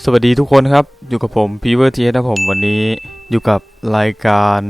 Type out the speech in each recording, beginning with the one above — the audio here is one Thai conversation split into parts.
สวัสดีทุกคนครับ อยู่กับผมพีเวอร์ทีนะผมวันนี้อยู่กับรายการ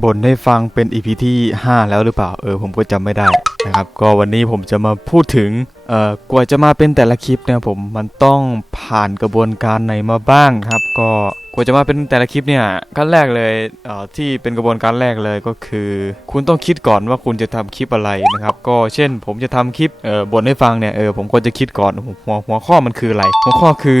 บ่นให้ฟังเป็น EP ที่ 5 แล้วหรือเปล่า เออ ผมก็จำไม่ได้ นะครับก็วันนี้ผมจะมาพูดถึงเอ่อกว่าจะมาเป็นแต่ละคลิปเนี่ยผมมันต้องผ่านกระบวนการไหนมาบ้างครับ ก็กว่าจะมาเป็นแต่ละคลิปเนี่ยขั้นแรกเลยเอ่อที่เป็นกระบวนการแรกเลยก็คือ คุณต้องคิดก่อนว่าคุณจะทำคลิปอะไรนะครับ ก็เช่น ผมจะทำคลิปเอ่อบ่นให้ฟังเนี่ยเออผมก็จะคิดก่อนหัวหัวข้อมันคืออะไร หัวข้อคือ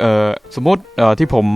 เอ่อสมมติเอ่อที่ผม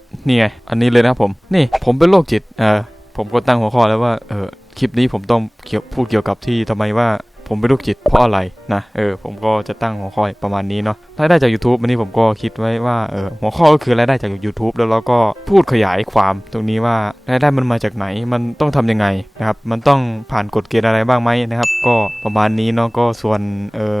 เนี่ไงอันนี้เลยนะผมนี่ผมเป็นโรคจิตเออผมก็ตั้งหัวข้อแล้วว่าเออคลิปนี้ผมต้องเกี่ยวพูดเกี่ยวกับที่ทำไมว่า ผมเป็นลูกจิตเพราะอะไรนะเออผมก็จะตั้งหัวข้อประมาณนี้เนาะรายได้จาก YouTube วันนี้ผมก็คิดไว้ว่าเออหัวข้อก็คือรายได้จาก YouTube แล้วเราก็พูดขยายความตรงนี้ว่ารายได้มันมาจากไหนมันต้องทำยังไงนะครับมันต้องผ่านกฎเกณฑ์อะไรบ้างไหมนะครับ ก็ประมาณนี้เนาะก็ส่วนเออ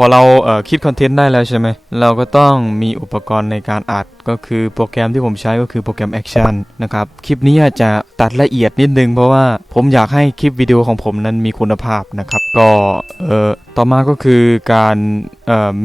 พอเราเคิดคอนเทนต์ได้แล้วใช่ไหม เราก็ต้องมีอุปกรณ์ในการอัด ก็คือโปรแกรมที่ผมใช้ก็คือโปรแกรม Action นะครับ คลิปนี้อาจจะตัดละเอียดนิดนึง เพราะว่าผมอยากให้คลิปวิดีโอของผมนั้นมีคุณภาพนะครับ ก็เออต่อมาก็คือการ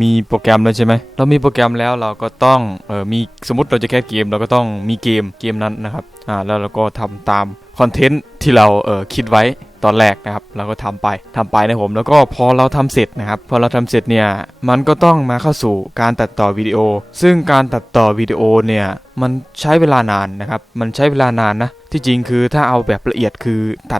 มีโปรแกรมแล้วใช่ไหม เรามีโปรแกรมแล้วเราก็ต้องออมีสมมติเราจะแค่เกม เราก็ต้องมีเกมเกมนั้นนะครับ อ่าแล้วเราก็ทำตามคอนเทนต์ที่เราเออคิดไว้ ตอนแรกนะครับ เราก็ทำไปทำไปนะผมแล้วก็พอเราทำเสร็จนะครับ พอเราทำเสร็จเนี่ยมันก็ต้องมาเข้าสู่การตัดต่อวิดีโอ ซึ่งการตัดต่อวิดีโอเนี่ยมันใช้เวลานานนะครับ มันใช้เวลานานนะ ที่จริงคือถ้าเอาแบบละเอียดคือตั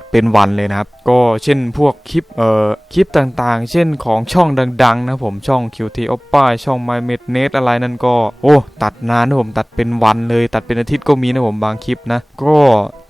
ดเป็นวันเลยนะครับ ก็เช่นพวกคลิป เอ่อ คลิปต่างๆ เช่นของช่องดังๆ นะผม ช่อง QT Oppa ช่อง My m e d n e t อะไรนั่นก็ โอ้ ตัดนานนะผม ตัดเป็นวันเลย ตัดเป็นอาทิตย์ก็มีนะผมบางคลิปนะ ก็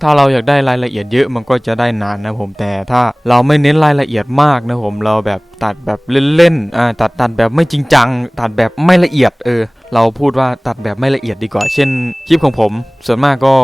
ถ้าเราอยากได้รายละเอียดเยอะมันก็จะได้นานนะผม แต่ถ้าเราไม่เน้นรายละเอียดมากนะผม เราแบบตัดแบบเล่นๆ อ่า ตัดตัดแบบไม่จริงจัง ตัดแบบไม่ละเอียด เออ เราพูดว่าตัดแบบไม่ละเอียดดีกว่า เช่นคลิปของผม ส่วนมากก็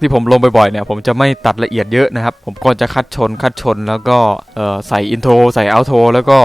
ที่ผมลงบ่อยๆเนี่ย ผมจะไม่ตัดละเอียดเยอะนะครับ ผมก็จะคัดชนคัดชนแล้วก็เออใส่อินโทรใส่เอาโทรแล้วก็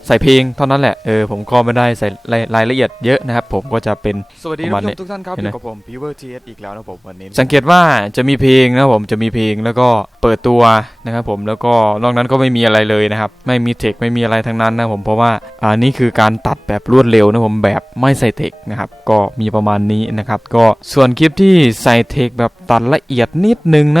ใส่เพลงเท่านั้นแหละ เออผมก็ไม่ได้ใส่รายรายละเอียดเยอะนะครับ ผมก็จะเป็น สวัสดีประมาณท่านนี้ผู้ชมทุกท่านครับเห็อนไหมยู่กับผม Pever TS อีกแล้วนะผมวันนี้ สังเกตว่าจะมีเพลงนะครับผมจะมีเพลงแล้วก็เปิดตัวนะครับผมแล้วก็นอกนั้นก็ไม่มีอะไรเลยนะครับ ไม่มีเทคไม่มีอะไรทั้งนั้นนะผมเพราะว่าอ่านี่คือการตัดแบบรวดเร็วนะผมแบบไม่ใส่เทคนะครับก็มีประมาณนี้นะครับ ก็ส่วนคลิปที่ใส่เทคแบบตัดละเอียดนิดนึงน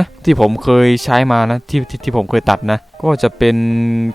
ะ ที่ผมเคยใช้มานะที่ที่ที่ผมเคยตัดนะ ก็จะเป็น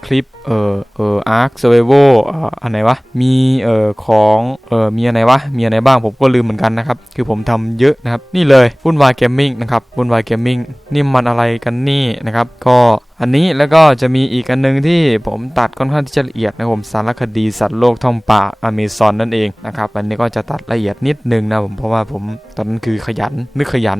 คลิปเอ่อเอ่ออาร์คเซเวโวอ่าอันไหนวะ มีเอ่อของเอ่อมีอะไรวะ มีอะไรบ้างผมก็ลืมเหมือนกันนะครับ คือผมทำเยอะนะครับ นี่เลยวุ่นวายเกมมิ่งนะครับวุ่นวายเกมมิ่งนี่มันอะไรกันนี่นะครับ ก็อันนี้แล้วก็จะมีอีกอันนึงที่ผมตัดค่อนข้างที่จะละเอียดนะผมสารคดีสัตว์โลกท่องป่าอเมซอนนั่นเองนะครับอันนี้ก็จะตัดละเอียดนิดนึงนะผมเพราะว่าผมตอนนั้นคือขยันนึกขยัน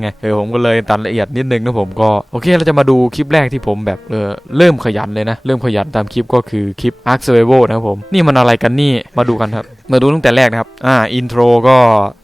ไงเออผมก็เลยตัดละเอียดนิดนึงนะผมก็โอเคเราจะมาดูคลิปแรกที่ผมแบบเออเริ่มขยันเลยนะ เริ่มขยันตามคลิปก็คือคลิป Ark Survival นะครับผม นี่มันอะไรกันนี่มาดูกันครับ มาดูตั้งแต่แรกนะครับ อ่าอินโทรก็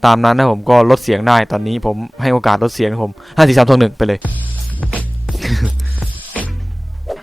ตามนั้นนะผมก็ลดเสียงได้ตอนนี้ผมให้โอกาสลดเสียงนะผมห้าสี่สามสองหนึ่งไปเลย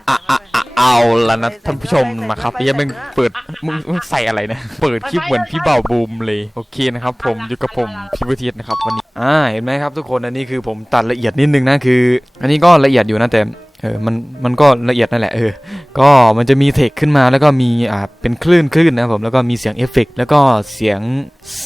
อะอะอะเอาละนะท่านผู้ชมนะครับเฮียมึงเปิดมึงมึงใส่อะไรนะ เปิดคลิปเหมือนพี่เบาบูมเลย โอเคนะครับ ผมอยู่กับผมพี่วิเทียนนะครับวันนี้ อ่าเห็นไหมครับทุกคนอันนี้คือผมตัดละเอียดนิดนึงนะคือ อันนี้ก็ละเอียดอยู่นะแต่ เออมันมันก็ละเอียดนั่นแหละเออก็มันจะมีเทคขึ้นมาแล้วก็มีอ่าเป็นคลื่นคลื่นนะครับผมแล้วก็มีเสียงเอฟเฟกต์แล้วก็เสียง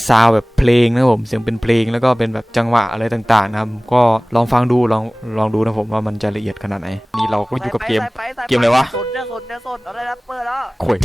ซาวแบบเพลงนะครับผมเสียงเป็นเพลงแล้วก็เป็นแบบจังหวะอะไรต่าง ๆ นะครับ ก็ลองฟังดูลองลองดูนะผมว่ามันจะละเอียดขนาดไหนนี่เราก็อยู่กับเกมไปไปไปเกมอะไรวะสนเนี่ยสนเนี่ยสนอะไรนะเปิดแล้วข่วย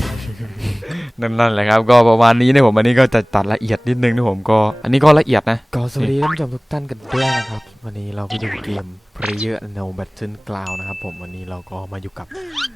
นั่นนั่นแหละครับ ก็ประมาณนี้นะผมอันนี้ก็จะตัดละเอียดนิดนึงนะผมก็ อันนี้ก็ละเอียดนะก็สวัสดีท่านผู้ชมทุกท่านกันด้วยนะครับ วันนี้เราก็อยู่เกม Player No Battleground นะครับผมวันนี้เราก็มาอยู่กับ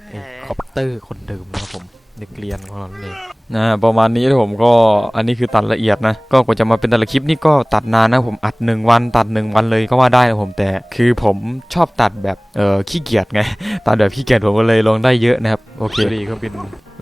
ไอ้คอปเตอร์คนเดิมนะครับผมเด็กเรียนของเรานั่นเองนะประมาณนี้นะผมก็อันนี้คือตัดละเอียดนะ ก็กว่าจะมาเป็นแต่ละคลิปนี่ก็ตัดนานนะผมอัดหนึ่งวันตัดหนึ่งวันเลยก็ว่าได้นะผมแต่คือผมชอบตัดแบบเออขี้เกียจไงตัดแบบขี้เกียจผมก็เลยลงได้เยอะนะครับโอเคดีเครื่องบิน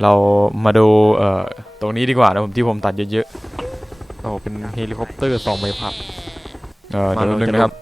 เรามาดูเอ่อตรงนี้ดีกว่านะผมที่ผมตัดเยอะๆโอ้เป็นเฮลิคอปเตอร์สองใบพัดเออเดี๋ยวนึงนะครับ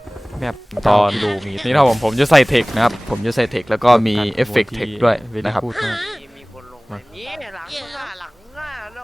แบบตอนดูมีนี่นะผมผมจะใส่เทคนะครับ ผมจะใส่เทคแล้วก็มีเอฟเฟกต์เทคด้วยนะครับมีมีคนลงแบบนี้หลังหน้าหลังหน้าโหล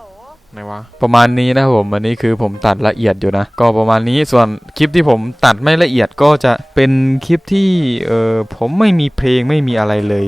ไหนวะประมาณนี้นะครับผมอันนี้คือผมตัดละเอียดอยู่นะ ก็ประมาณนี้ส่วนคลิปที่ผมตัดไม่ละเอียดก็จะเป็นคลิปที่เออผมไม่มีเพลงไม่มีอะไรเลย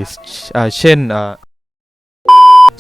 อ่าเช่นอ่า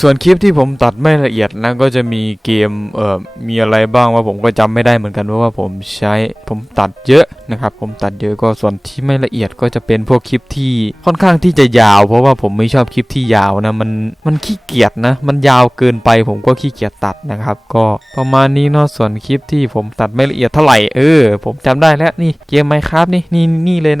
ส่วนคลิปที่ผมตัดไม่ละเอียดนะก็จะมีเกมเอ่อมีอะไรบ้างว่าผมก็จำไม่ได้เหมือนกันเพราะว่าผมใช้ผมตัดเยอะนะครับ ผมตัดเยอะก็ส่วนที่ไม่ละเอียดก็จะเป็นพวกคลิปที่ค่อนข้างที่จะยาว เพราะว่าผมไม่ชอบคลิปที่ยาวนะมันมันขี้เกียจนะ มันยาวเกินไปผมก็ขี้เกียจตัดนะครับ ก็ประมาณนี้เนาะส่วนคลิปที่ผมตัดไม่ละเอียดเท่าไหร่เออผมจำได้แล้วนี่เกมไมครับนี่นี่นี่เลยน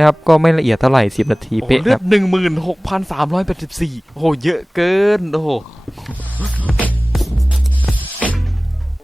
ะครับก็ไม่ละเอียดเท่าไหร่10นาทีเป๊ะเลือดหนึ่งหมื่นหกพันสามร้อยแปดสิบสี่โอ้โหเยอะเกินโอ้ Oh,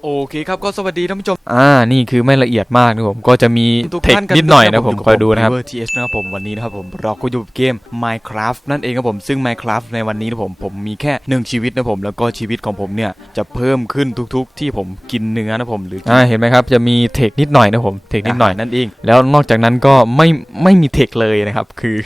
โหโอเคครับก็สวัสดีท่านผู้ชม อ่า นี่คือไม่ละเอียดมากนะผม ก็จะมีทุกเทคท่านกันนิดหน่อยด้วยนะนะผมผมคอยดูนะครับอยู่กับ TS นะครับผมวันนี้นะครับผมเราก็อยู่กับเกม Minecraft นั่นเองครับผม ซึ่ง Minecraft ในวันนี้นะผมผมมีแค่หนึ่งชีวิตนะผม แล้วก็ชีวิตของผมเนี่ยจะเพิ่มขึ้นทุก ๆ ที่ผมกินเนื้อนะผมหรืออ่าเห็นไหมครับจะมีเทคนิดหน่อยนะผมเทคนิดหน่อยนั่นเอง แล้วนอกจากนั้นก็ไม่ไม่มีเทคเลยนะครับคือ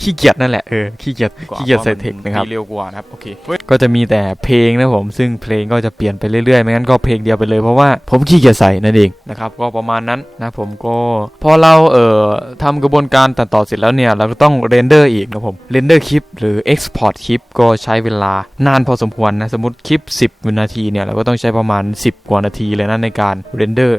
ขี้เกียจนั่นแหละเออขี้เกียจขี้เกียจใส่เทคนะครับเร็วกว่านะครับโอเคก็จะมีแต่เพลงนะผมซึ่งเพลงก็จะเปลี่ยนไปเรื่อยๆไม่งั้นก็เพลงเดียวไปเลยเพราะว่าผมขี้เกียจใส่นั่นเองนะครับก็ประมาณนั้นนะผมก็พอเราเอ่อทำกระบวนการตัดต่อเสร็จแล้วเนี่ยเราก็ต้องเรนเดอร์อีกนะผมเรนเดอร์คลิปหรือ Export คลิปก็ใช้เวลานานพอสมควรนะสมมติคลิป 10วินาทีเนี่ยเราก็ต้องใช้ประมาณ 10 กว่านาทีเลยนะในการเรนเดอร์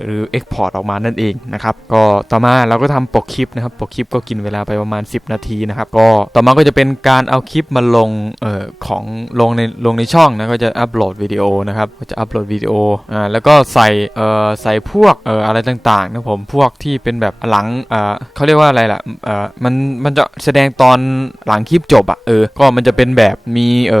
หรือ Export ออกมานั่นเองนะครับก็ต่อมาเราก็ทำปกคลิปนะครับปกคลิปก็กินเวลาไปประมาณ 10 นาทีนะครับก็ต่อมาก็จะเป็นการเอาคลิปมาลงเอ่อของลงในลงในช่องนะก็จะอัปโหลดวิดีโอนะครับก็จะอัปโหลดวิดีโออ่าแล้วก็ใส่เอ่อใส่พวกเอ่ออะไรต่างๆนะผมพวกที่เป็นแบบหลังเอ่อเขาเรียกว่าอะไรล่ะเอ่อมันมันจะแสดงตอนหลังคลิปจบอะเออก็มันจะเป็นแบบมีเอ่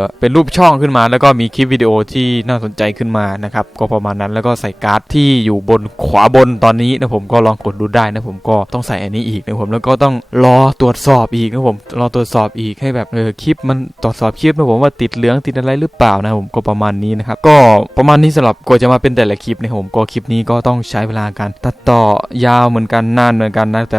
อเป็นรูปช่องขึ้นมา แล้วก็มีคลิปวิดีโอที่น่าสนใจขึ้นมานะครับก็ประมาณนั้นแล้วก็ใส่การ์ดที่อยู่บนขวาบนตอนนี้นะผมก็ลองกดดูได้นะผมก็ต้องใส่อันนี้อีกนะผมแล้วก็ต้องรอตรวจสอบอีกนะผมรอตรวจสอบอีกให้แบบเออคลิปมันตรวจสอบคลิปนะผมว่าติดเหลืองติดอะไรหรือเปล่านะผมก็ประมาณนี้นะครับก็ประมาณนี้สำหรับกว่าจะมาเป็นแต่ละคลิปนะครับผมก็คลิปนี้ก็ต้องใช้เวลาการตัดต่อยาวเหมือนกันนานเหมือนกันนะแต่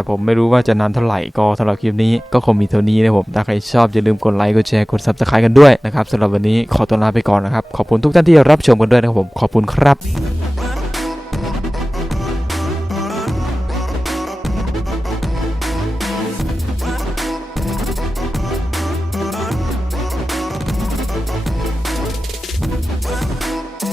ผมไม่รู้ว่าจะนานเท่าไหร่ก็สำหรับคลิปนี้ก็คงมีเท่านี้นะผมถ้าใครชอบอย่าลืมกดไลค์กดแชร์กดซับสไครต์กันด้วยนะครับสำหรับวันนี้ขอตัวลาไปก่อนนะครับขอบคุณทุกท่านที่รับชมกันด้วยนะครับผมขอบคุณครับ